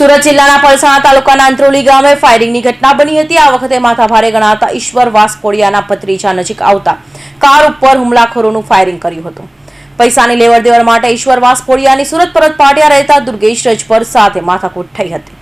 સુરત જિલ્લાના પલસાણા તાલુકાના અંત્રોલી ગામે ફાયરિંગની ઘટના બની હતી. આ વખતે માથાભારે ગણાતા ઈશ્વર વાસપોડિયાના પત્રીજા નજીક આવતા કાર ઉપર હુમલાખોરોનું ફાયરિંગ કર્યું હતું. પૈસાની લેવડ દેવડ માટે ઈશ્વર વાસપોડિયાની સુરત પરત પાટિયા રહેતા દુર્ગેશ રજપર સાથે માથાકૂટ થઈ હતી.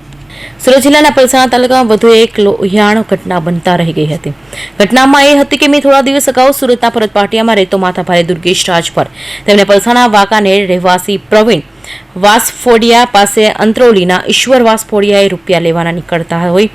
સુરત જિલ્લાના પલસાણા તાલુકામાં વધુ એક લોહિયાણ ઘટના બનતા રહી ગઈ હતી. ઘટનામાં એ હતી કે મેં થોડા દિવસ અગાઉ સુરતના પરત પાટિયામાં રહેતો માથાભારે દુર્ગેશ રાજપર. તેમને પલસાણા વાંકાનેર રહેવાસી પ્રવીણ વાસફોડિયા પાસે અંત્રોલીના ઈશ્વર વાસફોડિયાએ રૂપિયા લેવાના નીકળતા હોય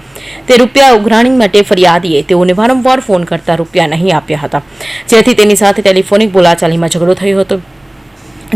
તે રૂપિયા ઉઘરાણી માટે ફરિયાદીએ તેઓને વારંવાર ફોન કરતા રૂપિયા નહીં આપ્યા હતા. જેથી તેની સાથે ટેલિફોનિક બોલાચાલીમાં ઝઘડો થયો હતો.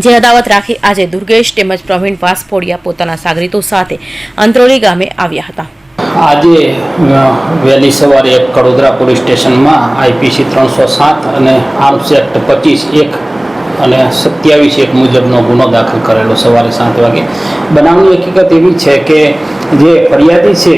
જે અદાવત રાખી આજે દુર્ગેશ તેમજ પ્રવીણ વાસફોડિયા પોતાના સાગરીતો સાથે અંત્રોલી ગામે આવ્યા હતા. આજે વહેલી સવારે એક કડોદરા પોલીસ સ્ટેશનમાં આઈપીસી ત્રણસો સાત અને આર્મ્સ એક્ટ પચીસ એક અને સત્યાવીસ એક મુજબનો ગુનો દાખલ કરેલો સવારે સાત વાગે. બનાવની હકીકત એવી છે કે જે ફરિયાદી છે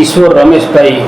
ઈશ્વર રમેશભાઈ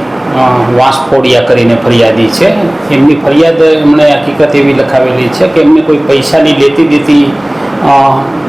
વાંસફોડિયા કરીને ફરિયાદી છે. એમની ફરિયાદ એમણે હકીકત એવી લખાવેલી છે કે એમને કોઈ પૈસાની લેતી દેતી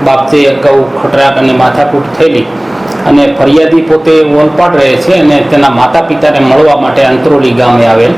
બાબતે અગાઉ ખટરાક અને માથાકૂટ થયેલી. અને ફરિયાદી પોતે ઓલપાડ રહે છે અને તેના માતા પિતાને મળવા માટે અંતરોલી ગામે આવેલ.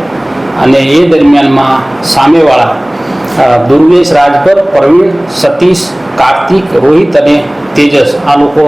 અને એ દરમિયાનમાં સામેવાળા અ, દુર્ગેશ રાજભર પ્રવીણ સતીશ કાર્તિક રોહિત અને તેજસ. આ લોકો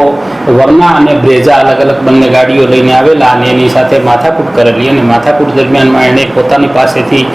વરના અને બ્રેઝા અલગ અલગ બંને ગાડીઓ લઈને આવેલા અને એની સાથે માથાકૂટ કરેલી અને માથાકૂટ દરમિયાનમાં એણે પોતાની પાસેથી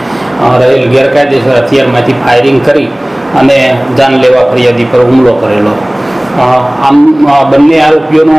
રહેલ ગેરકાયદેસર હથિયારમાંથી ફાયરિંગ કરી અને જાનલેવા ફરિયાદી પર હુમલો કરેલો. આમ બંને આરોપીઓનો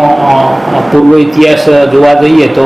પૂર્વ ઇતિહાસ જોવા જઈએ તો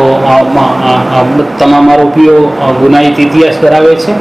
તમામ આરોપીઓ ગુનાહિત ઇતિહાસ ધરાવે છે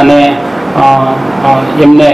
અને એમને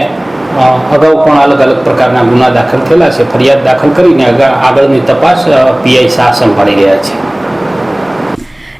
અગાઉ પણ અલગ અલગ પ્રકારના ગુના દાખલ થયેલા છે. ફરિયાદ દાખલ કરીને આગળ આગળની તપાસ પીઆઈ શાહ સંભાળી રહ્યા છે.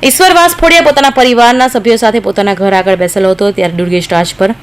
ઈશ્વર વાસફોડિયા પોતાના પરિવારના સભ્યો સાથે પોતાના ઘર આગળ બેસેલો હતો, ત્યારે દુર્ગેશ રાજ પર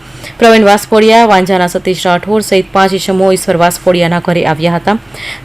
પ્રવીણ વાસફોડિયા, વાંજાના સતીશ રાઠોડ સહિત પાંચ ઈસમો ઈશ્વર વાસફોડિયાના ઘરે આવ્યા હતા.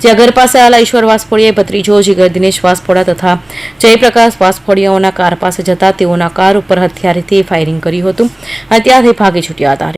જ્યાં ઘર પાસે આવેલા ઈશ્વર વાસફોડિયાએ ભત્રીજો જીગર દિનેશ વાસફોડા તથા જયપ્રકાશ વાસફોડિયાઓના કાર પાસે જતા તેઓના કાર ઉપર હથિયારથી ફાયરિંગ કર્યું હતું અને ત્યાંથી ભાગી છૂટ્યા હતા.